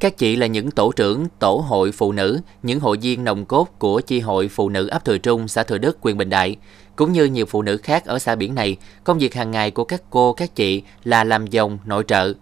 Các chị là những tổ trưởng, tổ hội phụ nữ, những hội viên nồng cốt của chi hội phụ nữ ấp Thừa Trung, xã Thừa Đức, huyện Bình Đại. Cũng như nhiều phụ nữ khác ở xã biển này, công việc hàng ngày của các cô, các chị là làm dòng, nội trợ.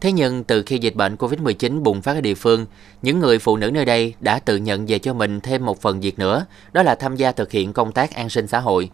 Thế nhưng từ khi dịch bệnh Covid-19 bùng phát ở địa phương, những người phụ nữ nơi đây đã tự nhận về cho mình thêm một phần việc nữa, đó là tham gia thực hiện công tác an sinh xã hội.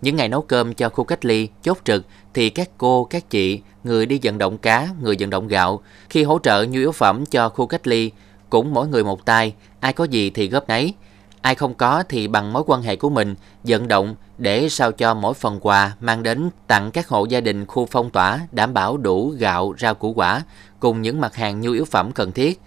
Những ngày nấu cơm cho khu cách ly, chốt trực thì các cô, các chị, người đi vận động cá, người vận động gạo, khi hỗ trợ nhu yếu phẩm cho khu cách ly, cũng mỗi người một tay, ai có gì thì góp nấy. Ai không có thì bằng mối quan hệ của mình vận động để sao cho mỗi phần quà mang đến tặng các hộ gia đình khu phong tỏa đảm bảo đủ gạo, rau củ quả cùng những mặt hàng nhu yếu phẩm cần thiết.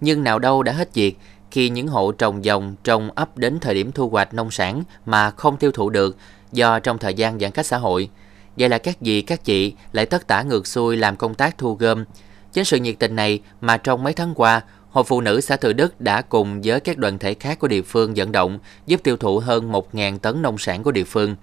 Nhưng nào đâu đã hết việc khi những hộ trồng dòng trồng ấp đến thời điểm thu hoạch nông sản mà không tiêu thụ được do trong thời gian giãn cách xã hội. Vậy là các dì các chị lại tất tả ngược xuôi làm công tác thu gom. Chính sự nhiệt tình này mà trong mấy tháng qua, Hội Phụ Nữ xã Thừa Đức đã cùng với các đoàn thể khác của địa phương vận động giúp tiêu thụ hơn 1.000 tấn nông sản của địa phương.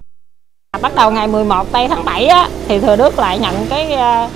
Bắt đầu ngày 11 tây tháng 7 á, thì Thừa Đức lại nhận cái uh,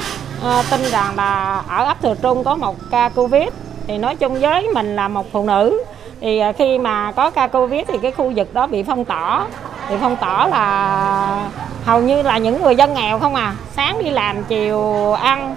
uh, tin rằng là ở ấp Thừa Trung có một ca Covid. Thì nói chung với mình là một phụ nữ thì à, khi mà có ca Covid thì cái khu vực đó bị phong tỏa. Thì phong tỏa là hầu như là những người dân nghèo không à. Sáng đi làm, chiều ăn,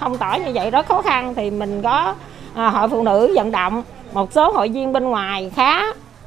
phong tỏa như vậy rất khó khăn thì mình có à, hội phụ nữ vận động một số hội viên bên ngoài khá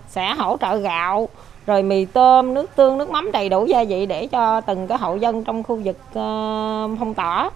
sẽ hỗ trợ gạo rồi mì tôm nước tương nước mắm đầy đủ gia vị để cho từng cái hộ dân trong khu vực uh, phong tỏa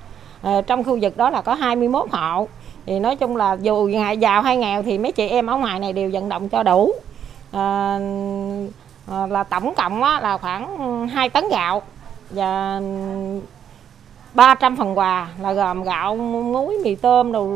uh, trong khu vực đó là có 21 hộ thì nói chung là dù ngày giàu hay nghèo thì mấy chị em ở ngoài này đều vận động cho đủ. À, là tổng cộng á, là khoảng 2 tấn gạo và 300 phần quà là gồm gạo muối mì tôm đồ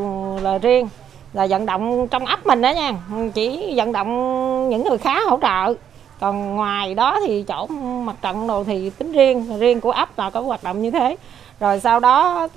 là riêng. Là vận động trong ấp mình đó nha chỉ vận động những người khá hỗ trợ còn ngoài đó thì chỗ mặt trận đồ thì tính riêng riêng của ấp là có hoạt động như thế. Rồi sau đó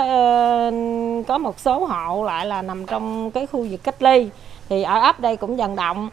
có một số hộ lại là nằm trong cái khu vực cách ly. Thì ở ấp đây cũng vận động.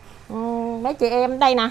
Mấy chị em, đây nè,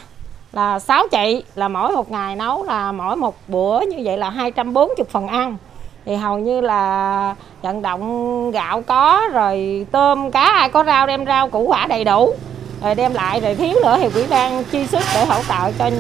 là 6 chị, là mỗi một ngày nấu là mỗi một bữa như vậy là 240 phần ăn. Thì hầu như là vận động gạo có, rồi tôm, cá, ai có rau đem rau, củ quả đầy đủ rồi đem lại rồi thiếu nữa thì quỹ ban chi sức để hỗ trợ cho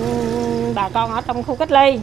bà con ở trong khu cách ly.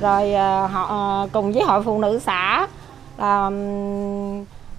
Rồi ờ, họ ờ, cùng với hội phụ nữ xã là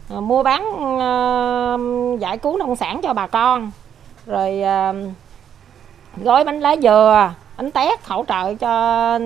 mua bán ờ, giải cứu nông sản cho bà con. Rồi gói bánh lá dừa bánh tét hỗ trợ cho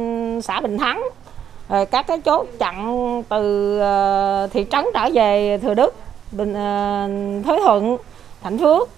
xã Bình Thắng. Rồi các cái chốt chặn từ thị trấn trở về Thừa Đức, Bình Thới Thuận, Thạnh Phước.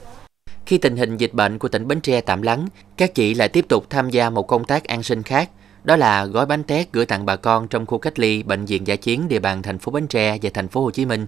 Khi tình hình dịch bệnh của tỉnh Bến Tre tạm lắng, các chị lại tiếp tục tham gia một công tác an sinh khác, đó là gói bánh tét gửi tặng bà con trong khu cách ly bệnh viện giả chiến địa bàn thành phố Bến Tre và thành phố Hồ Chí Minh.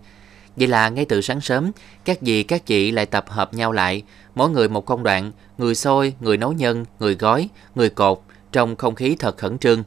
Vậy là ngay từ sáng sớm, các dì các chị lại tập hợp nhau lại, mỗi người một công đoạn, người xôi, người nấu nhân, người gói, người cột, trong không khí thật khẩn trương.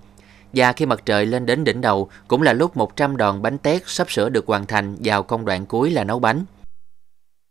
Và khi mặt trời lên đến đỉnh đầu cũng là lúc 100 đòn bánh tét sắp sửa được hoàn thành vào công đoạn cuối là nấu bánh.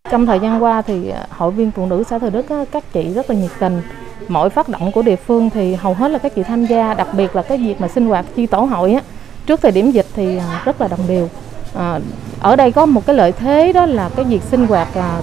Trong thời gian qua thì à, hội viên phụ nữ xã Thừa Đức các chị rất là nhiệt tình. Mọi phát động của địa phương thì hầu hết là các chị tham gia, đặc biệt là cái việc mà sinh hoạt chi tổ hội á. Trước thời điểm dịch thì à, rất là đồng đều. À, ở đây có một cái lợi thế đó là cái việc sinh hoạt à,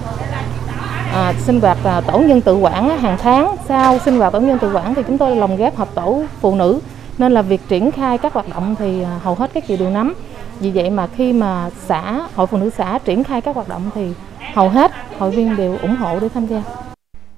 à, sinh hoạt à, tổ nhân tự quản hàng tháng sau sinh hoạt tổ nhân tự quản thì chúng tôi lồng ghép hợp tổ phụ nữ nên là việc triển khai các hoạt động thì à, hầu hết các chị đều nắm vì vậy mà khi mà xã hội phụ nữ xã triển khai các hoạt động thì hầu hết hội viên đều ủng hộ để tham gia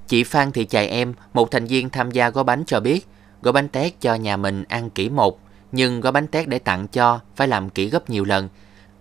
chị Phan Thị Chài Em, một thành viên tham gia gói bánh cho biết, gói bánh tét cho nhà mình ăn kỹ một, nhưng gói bánh tét để tặng cho phải làm kỹ gấp nhiều lần.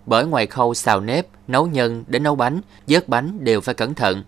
Bởi ngoài khâu xào nếp, nấu nhân đến nấu bánh, vớt bánh đều phải cẩn thận.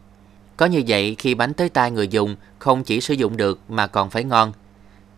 Có như vậy khi bánh tới tay người dùng không chỉ sử dụng được mà còn phải ngon.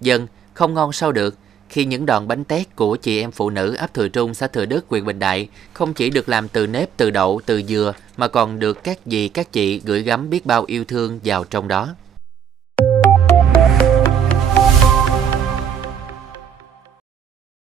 Dân, không ngon sao được khi những đòn bánh tét của chị em phụ nữ ấp Thừa Trung, xã Thừa Đức, huyện Bình Đại không chỉ được làm từ nếp, từ đậu, từ dừa mà còn được các dì, các chị gửi gắm biết bao yêu thương vào trong đó.